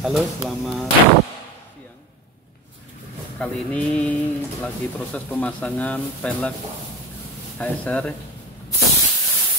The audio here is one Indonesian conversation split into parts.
Halo, selamat siang. Kali ini lagi proses pemasangan pelek HSR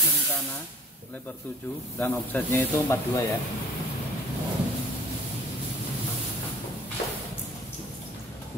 Rencana lebar 7 dan offsetnya itu 42 ya.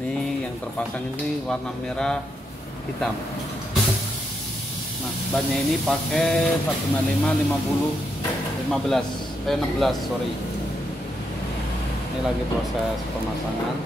Ini yang terpasang ini warna merah hitam. Nah, bannya ini pakai 495 50 15 eh 16 sorry lagi proses pemasangan.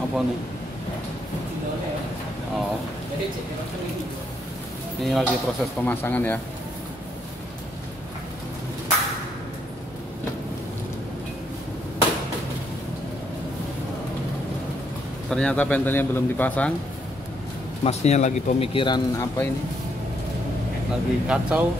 Apa nih? Oh. Ini lagi proses pemasangan ya ternyata pentelnya belum dipasang. Masnya lagi pemikiran apa ini? Lagi kacau.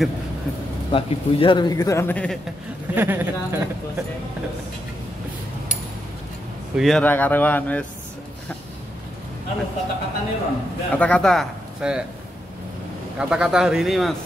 Lagi bujar pikirannya. Buyar ra karuan wis Anu kata-kata Ron. kata-kata. Saya kata-kata hari ini mas.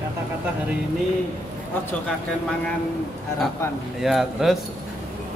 Kata-kata hari ini ojo kaken mangan harapan. ya terus?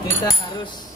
Kita harus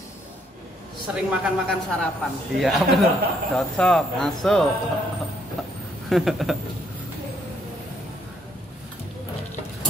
sering makan-makan sarapan. iya benar cocok masuk.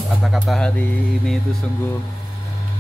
Kata-kata hari ini itu sungguh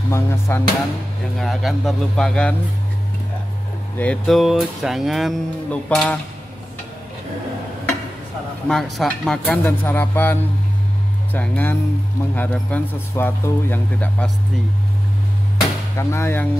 mengesankan yang nggak akan terlupakan. Yaitu jangan lupa maksa- makan dan sarapan. Jangan mengharapkan sesuatu yang tidak pasti karena yang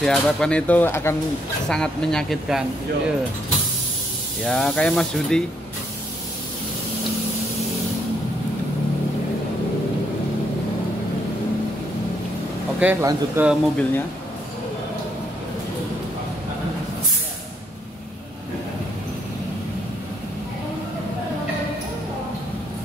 diharapkan itu akan sangat menyakitkan. Yo. Iya. ya kayak Mas Judi Oke lanjut ke mobilnya.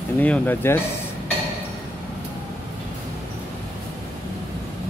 Ini Honda Jazz.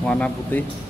Warna putih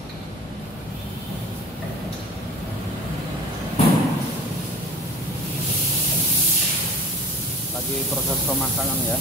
lagi proses pemasangan ya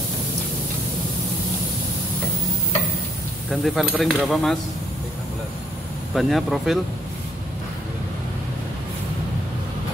ganti file kering berapa mas? 16 bannya profil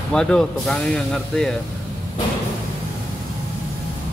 waduh tukangnya nggak ngerti ya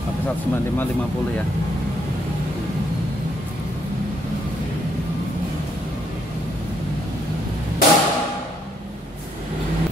pakai 195 50 ya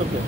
ya.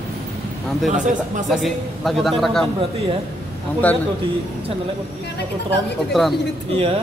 nanti Masa, lagi masa lagi lagi konten-konten rekam berarti ya. Aku Konten. lihat loh di kita Otron. tahu Otron. Iya.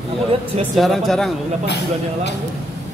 Aku Iya. lihat jelas Jarang-jarang loh. 8 bulan yang lalu.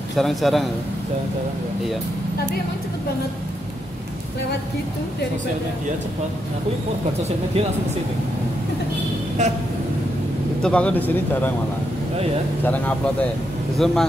jarang-jarang Jarang-jarang ya. iya Tapi emang cepet banget lewat gitu Sosial daripada media cepat. Aku ini korban sosial media langsung ke sini. itu aku di sini jarang malah Oh ya. jarang upload ya justru mas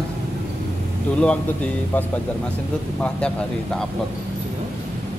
dulu waktu di pas Banjarmasin itu malah tiap hari tak upload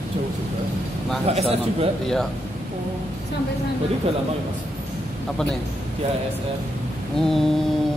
Jauh juga. nah juga? iya Oh. sampai sana. Jadi udah lama ya mas? apa nih Di ASR. hmm,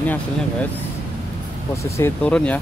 ini hasilnya guys. Posisi turun ya.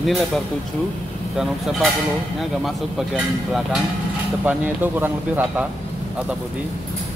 Ini lebar 7 dan offset 40 ini agak masuk bagian belakang. Depannya itu kurang lebih rata rata bodi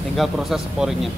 tinggal proses sporingnya.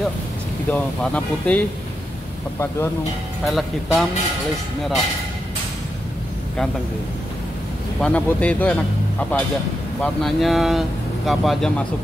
Yuk video warna putih. Perpaduan pelek hitam list merah. Ganteng sih. Warna putih itu enak apa aja warnanya ke apa aja masuk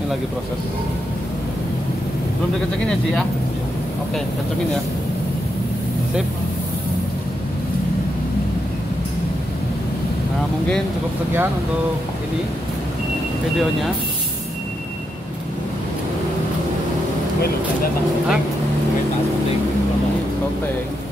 ini lagi proses belum dikencengin ya Ci ya oke kencengin ya sip nah mungkin cukup sekian untuk ini videonya. Hah? Soteng.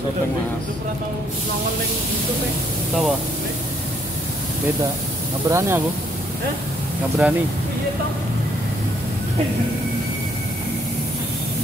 Soteng mas. Itu pernah tahu nongol yang itu teh. Tahu? Beda. Nggak berani aku. Eh? Nggak berani. Iya.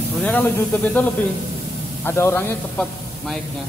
Sebenarnya kalau YouTube itu lebih ada orangnya cepat naiknya.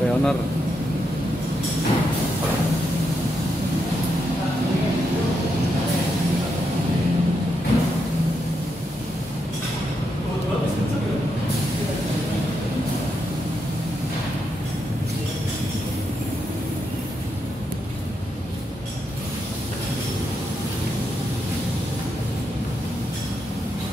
Pioner.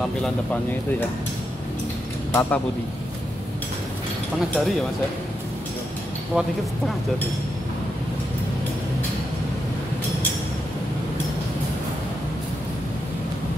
Tampilan depannya itu ya. Tata Budi. Setengah jari ya, Mas ya? Keluar dikit setengah jari.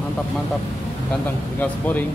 Mantap, mantap. Ganteng, tinggal sporing.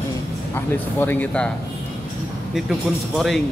Hmm, ahli sporing kita. Ini dukun sporing.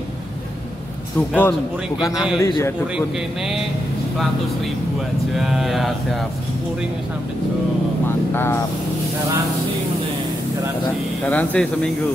Dukun, bukan ahli dia, dukun. kene 100 ribu aja. Ya, siap. Spuring sampai jo. Mantap. Garansi garansi. Garansi seminggu.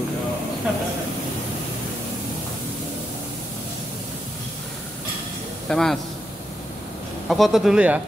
Saya Mas. Aku foto dulu ya.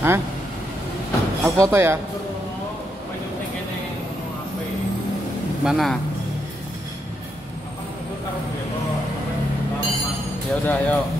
Hah? Aku foto ya. Mana? Ya udah, yuk.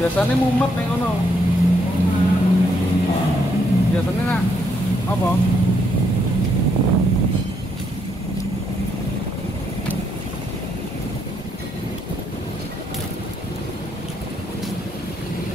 Biasanya mumet nih ngono. Biasanya nak apa?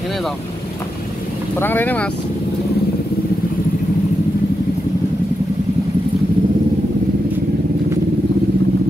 Ini toh. Perang ini mas.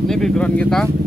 Ini background kita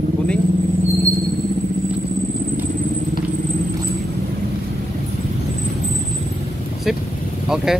sip oke okay.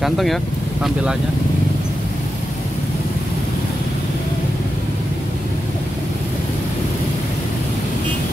ganteng ya tampilannya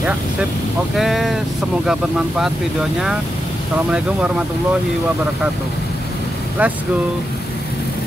ya sip oke okay. semoga bermanfaat videonya Assalamualaikum warahmatullahi wabarakatuh let's go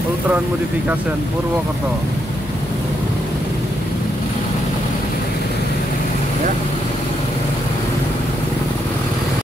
Ultron Modification Purwokerto Yeah.